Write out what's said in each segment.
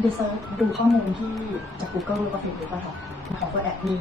เดเซิร์ชดูข้อมูลที่จาก Google แล้วก็ Facebook อะค่ะของเฟิร์แอดมี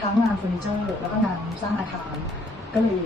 ทั้งงานเฟอร์นิเจอร์ แล้วก็งานสร้างอาคาร ก็เลย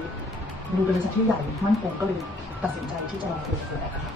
ดูเป็นบริษัทที่ใหญ่มั่นคงก็เลยตัดสินใจที่จะลองคุยกับเฟิร์แอดค่ะ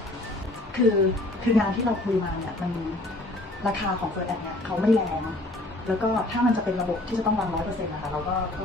คือคืองานที่เราคุยมาเนี่ยมันราคาของเฟิร์แอดเนี่ยเขาไม่แรงแล้วก็ถ้ามันจะเป็นระบบที่จะต้องวางร้อยเปอร์เซ็นต์นะคะเราก็ก็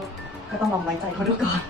ก็ต้องลองไว้ใจเขาดูก่อน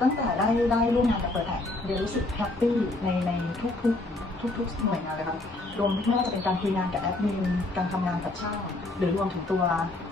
ตั้งแต่ได้ได้ร่วมงานกับเฟิร์แอดเดี๋ยวรู้สึกแฮปปี้ในในทุกทุกทุกทุกหน่วยงานเลยครับรวมไม่ว่าจะเป็นการคุยงานกับแอดมินการทำงานกับช่างหรือรวมถึงตัว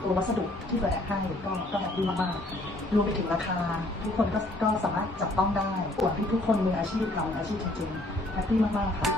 ตัววัสดุที่เปิดแอดให้ก็ก็แฮปปี้มากๆรวมไปถึงราคา ทุกคนก็ก็สามารถจับต้องได้ส่วนที่ทุกคนมืออาชีพเราออาชีพจริงๆแฮปปี้มากๆค่ะ